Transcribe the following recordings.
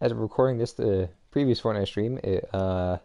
as of recording this, the previous Fortnite stream, it, uh,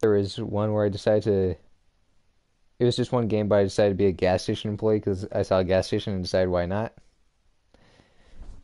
there was one where I decided to. It was just one game, but I decided to be a gas station employee because I saw a gas station and decided why not.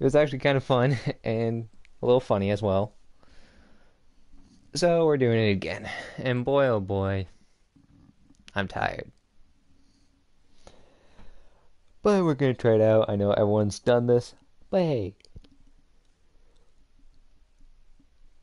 It was actually kind of fun and a little funny as well. So we're doing it again. And boy, oh boy, I'm tired. But we're going to try it out. I know everyone's done this. But hey.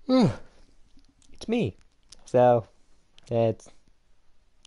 It's me. So, it's.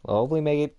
Well, hopefully make it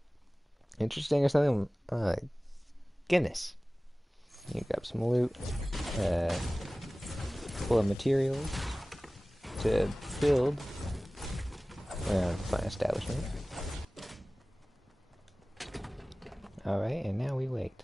interesting or something. Uh, goodness. You grab some loot. Uh, full of materials to build uh, fine establishment. Alright, and now we wait.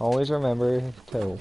Always remember to...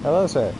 Hello, sir.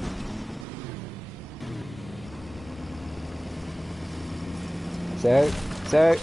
sir, sir.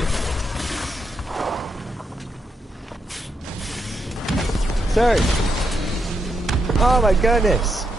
Sir! Oh my goodness!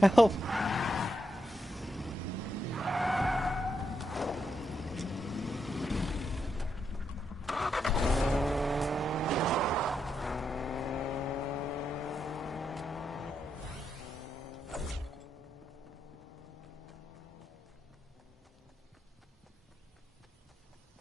Help!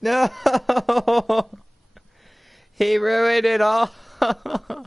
No! He ruined it all!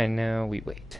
and now we wait.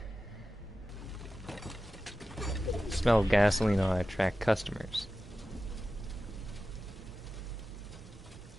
Smell of gasoline will attract customers.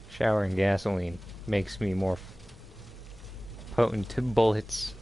Showering gasoline makes me more potent to bullets.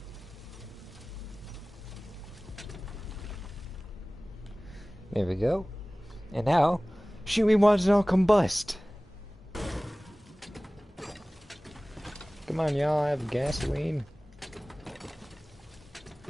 There we go. And now, Shuey wants it all combust. Come on, y'all, I have gasoline.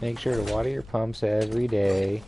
Make sure to water your pumps every day.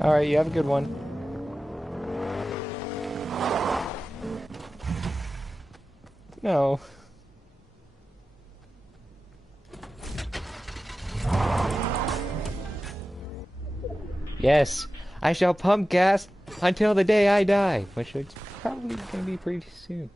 Alright, you have a good one. No. Yes, I shall pump gas until the day I die, which is probably going to be pretty soon.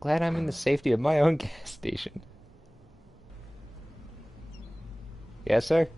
Glad I'm in the safety of my own gas station. Yes, sir?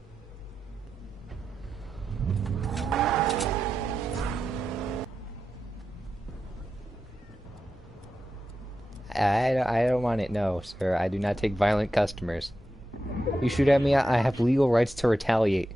I, don't want it. No, sir. I do not take violent customers. You shoot at me, I have legal rights to retaliate.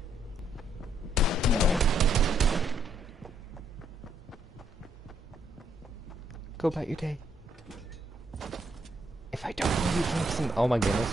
Go about your day. If I don't, you. Oh my goodness.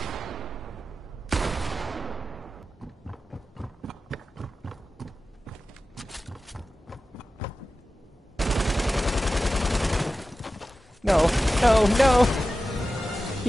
No, no, no!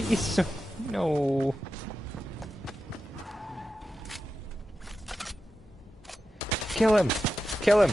So... No. Kill him! Kill him!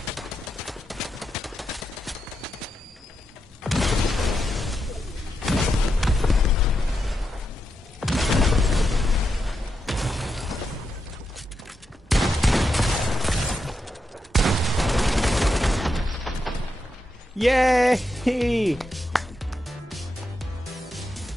Yay!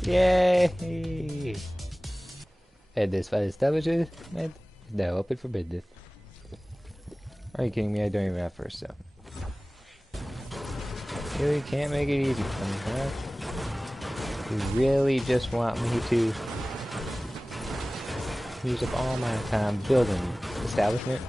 Yay! And this file establishment is now open for business. Are you kidding me? I don't even have first sound. Really can't make it easy for me, huh? You really just want me to use up all my time building establishment?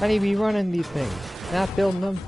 I need to be running these things, not building them.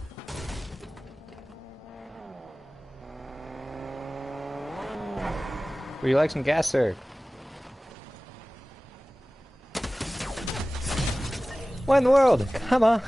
Would you like some gas, sir? What in the world? Come on!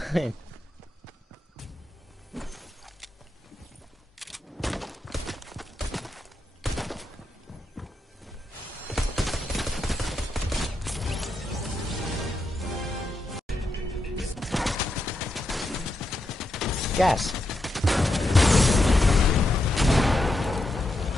Gas!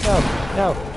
No, no!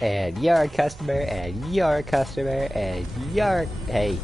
And you're a customer, and you're a customer, and you're, hey,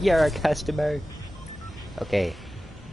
you're a customer. Okay,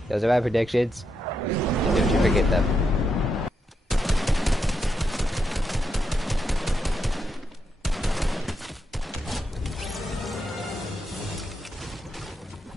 those are my predictions. Don't you forget them.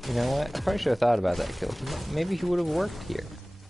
You know what? I probably should have thought about that kill. Maybe he would have worked here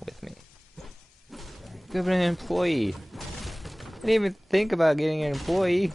with me. Been an employee. Didn't even think about getting an employee.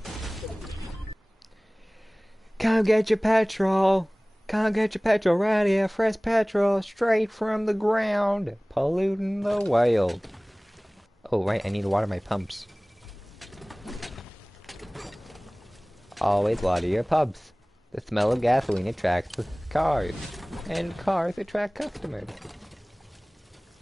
Come get your petrol. Come get your petrol right here. Fresh petrol straight from the ground. Polluting the wild. Oh, right. I need to water my pumps. Always water your pumps. The smell of gasoline attracts cars. And cars attract customers.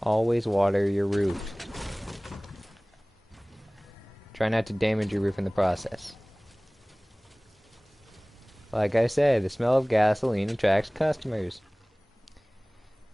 Always water your roof. Try not to damage your roof in the process. Like I say, the smell of gasoline attracts customers.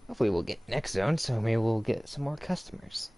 Hopefully we'll get next zone, so maybe we'll get some more customers.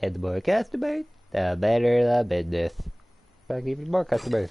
And the more customers, the better the business. Back even more customers.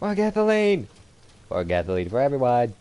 More gasoline! More gasoline for everyone.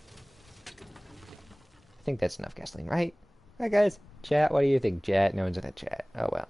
I think that's enough gasoline, right? Right, guys? Chat, what do you think? Chat? No one's in the chat. Oh well.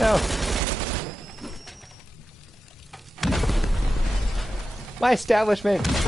No. My establishment.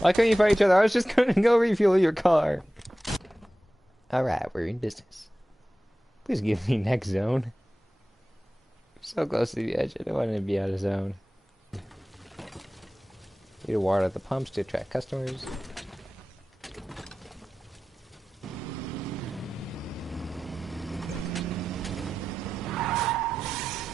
Why couldn't you fight each other? I was just gonna go refuel your car. Alright, we're in business. Please give me next zone. I'm so close to the edge, I don't want to be out of zone. Need to water the pumps to attract customers.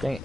Dang it.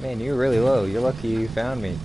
Man, you're really low. You're lucky you found me.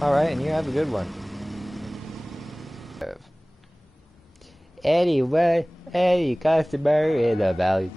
Alright, and you have a good one. Anyway, any customer in the valley.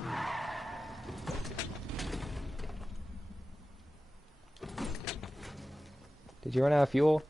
Did you run out of fuel?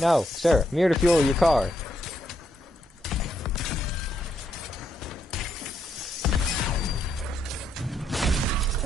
No, sir. I'm here to fuel your car.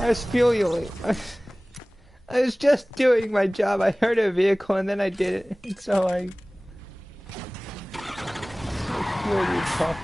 I was fueling. I was just doing my job. I heard a vehicle and then I did it. So I... fueled your car.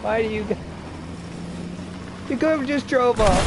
Why do you... You could have just drove off.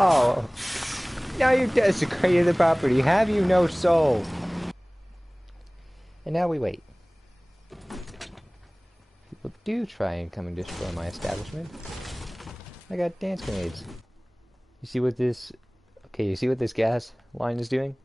Oh. Now you've desecrated the property. Have you no soul? And now we wait. People do try and come and destroy my establishment. I got dance grenades. You see what this... Okay, you see what this gas line is doing?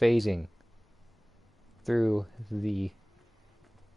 Phasing through the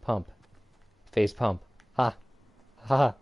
pump. Phase pump. Ha! Ha!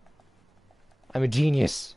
I'm a genius!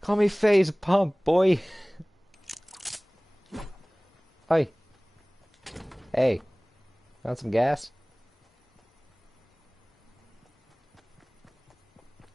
Call me phase pump, boy. Hi. Hey. Want some gas?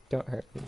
Don't hurt me.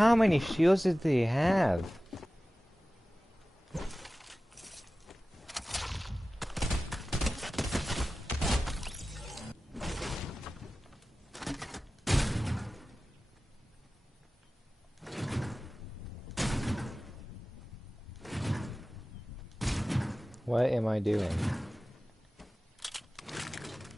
How many shields did they have? What am I doing?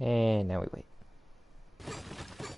And now we wait.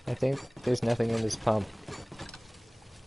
I think there's nothing in this pump.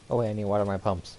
Oh wait, I need water my pumps.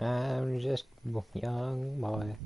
I'm just a young boy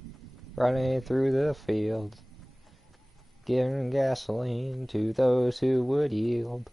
running through the fields, giving gasoline to those who would yield.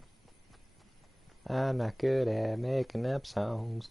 I'm not good at making up songs.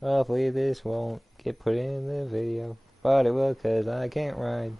Hopefully this won't get put in the video, but it will cause I can't ride.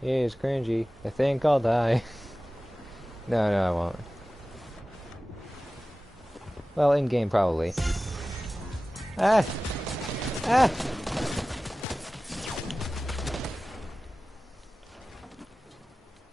It's cringy. I think I'll die. no, no, I won't. Well, in game probably. Ah! Ah!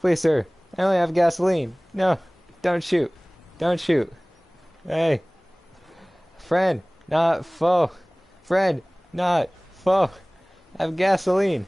Please, sir. I only have gasoline. No, don't shoot. Don't shoot. Hey. Friend, not foe. Friend, not foe. I have gasoline.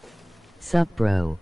Sup, bro?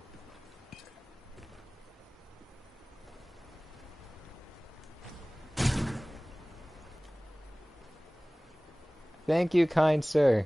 Thank you, kind sir.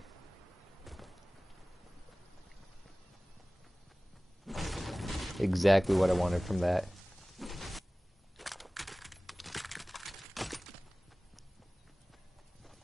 Exactly what I wanted from that.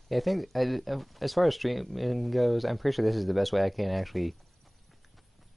Yeah, I think I, as far as streaming goes, I'm pretty sure this is the best way I can actually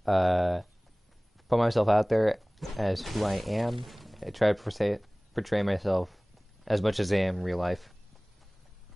uh, put myself out there as who I am. I try to portray, myself as much as I am in real life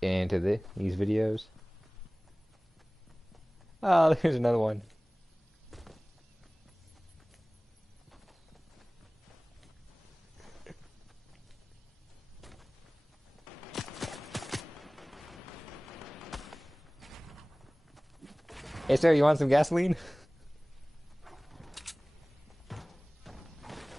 into the, these videos. Oh, there's another one. Hey, sir, you want some gasoline?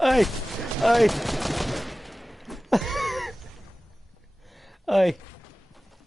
Ay! Ay! Ay!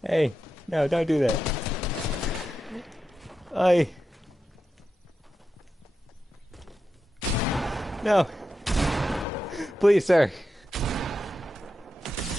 Hey, no, don't do that. Ay! No! Please, sir.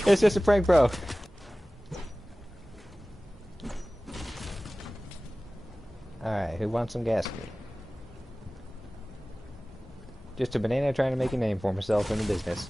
It's just a prank, bro. Alright, who wants some gasoline? Just a banana trying to make a name for himself in the business.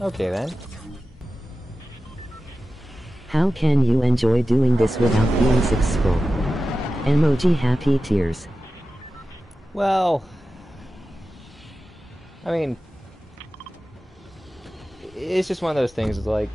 Okay then. How can you enjoy doing this without being successful? Emoji happy tears. Well, I mean, it's just one of those things. It's like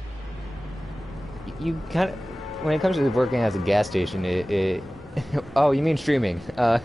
you kind of, when it comes to working as a gas station, it. it oh, you mean streaming? Uh,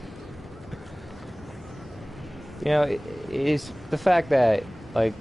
you know, it, it's the fact that like,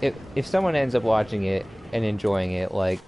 if if someone ends up watching it and enjoying it, like,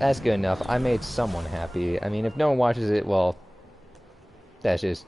that's good enough. I made someone happy. I mean, if no one watches it, well, that's just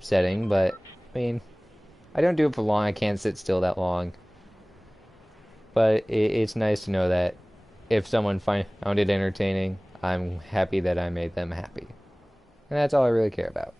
setting, but I mean, I don't do it for long. I can't sit still that long. But it, it's nice to know that if someone found it entertaining, I'm happy that I made them happy. And that's all I really care about.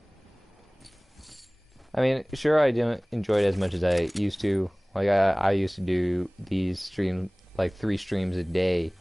I mean, sure, I don't enjoy it as much as I used to. Like, I, I used to do these streams, like three streams a day.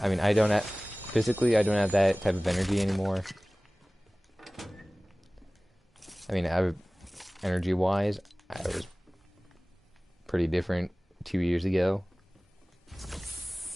I mean, I don't have, physically, I don't have that type of energy anymore. I mean, I, energy-wise, I was pretty different two years ago.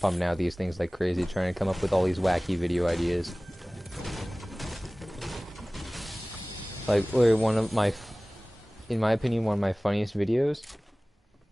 Pumping out these things like crazy, trying to come up with all these wacky video ideas. Like, one of my, in my opinion, one of my funniest videos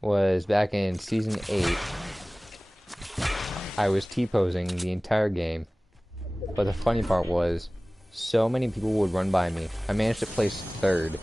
was back in Season 8. I was T-posing the entire game, but the funny part was, so many people would run by me. I managed to place third.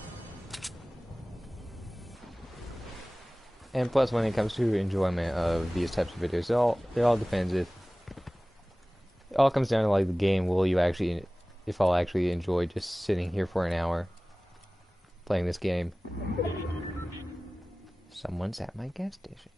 And plus, when it comes to enjoyment of these types of videos, it all it all depends if it all comes down to like the game. Will you actually if I'll actually enjoy just sitting here for an hour playing this game. Someone's at my gas station.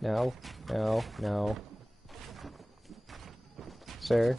No, no, no. Sir?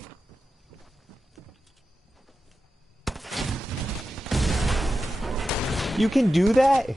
You can do that?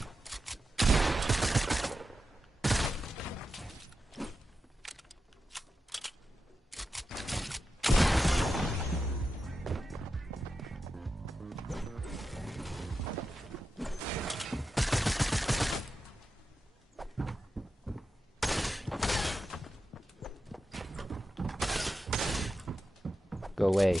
Away.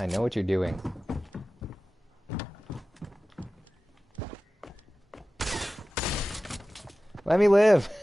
I know what you're doing. Let me live!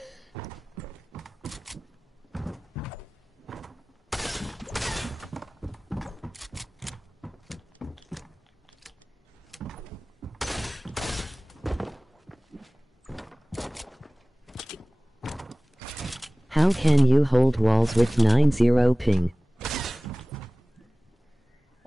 How can you hold walls with 9-0 ping?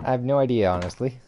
I have no idea, honestly.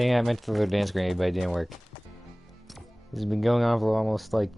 Dang, I meant to throw a dance grenade, but it didn't work. This has been going on for almost like...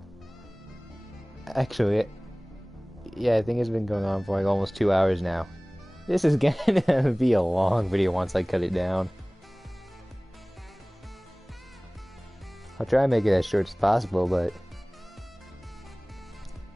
Actually, yeah, I think it's been going on for like almost two hours now. This is gonna be a long video once I cut it down. I'll try and make it as short as possible, but...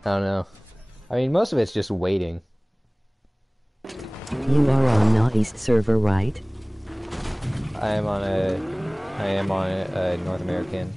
I don't know. I mean, most of it's just waiting. You are on East server, right? I am on a, I am on a, North American.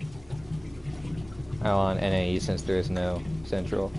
I'm on NAE since there is no Central.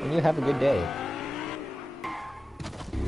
And you have a good day.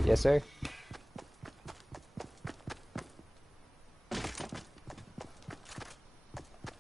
Yes, sir?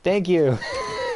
Thank you!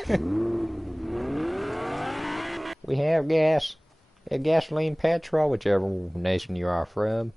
we have gas a gasoline petrol, whichever nation you are from.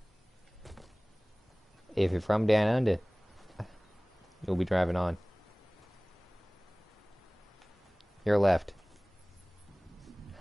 If you're from down under, you'll be driving on. Your left.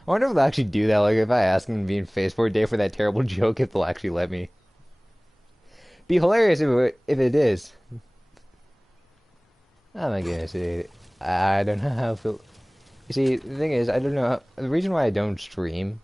I wonder if they'll actually do that, like if I ask them to be in face for a day for that terrible joke, if they'll actually let me. Be hilarious if it, if it is. Oh my goodness, it, I don't know how feel. You see, the thing is, I don't know, How, the reason why I don't stream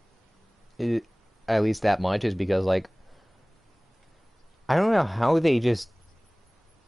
at least that much is because like I don't know how they just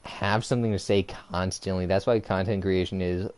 have something to say constantly. That's why content creation is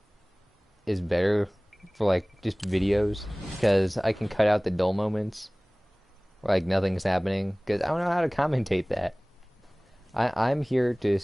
is better for like just videos because I can cut out the dull moments where like nothing's happening because I don't know how to commentate that. I I'm here to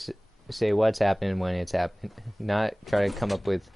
say what's happening when it's happening, not try to come up with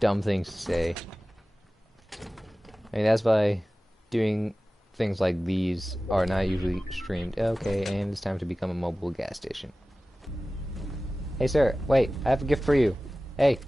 dumb things to say. I mean, that's why doing things like these are not usually streamed. Okay, and it's time to become a mobile gas station. Hey, sir, wait, I have a gift for you. Hey.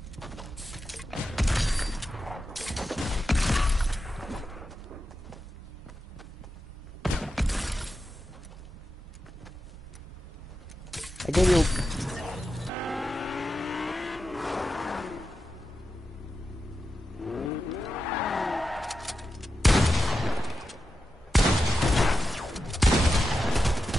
I gave you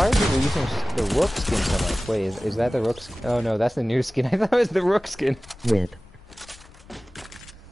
Why are people using the rook skin so much? Wait, is, is that the rook skin? Oh no, that's the new skin. I thought it was the rook skin. Rip.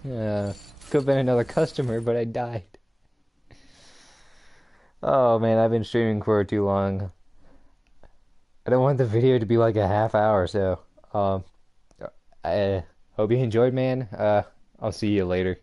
Yeah, could have been another customer, but I died. Oh man, I've been streaming for too long. I don't want the video to be like a half hour, so um, I hope you enjoyed, man. Uh, I'll see you later.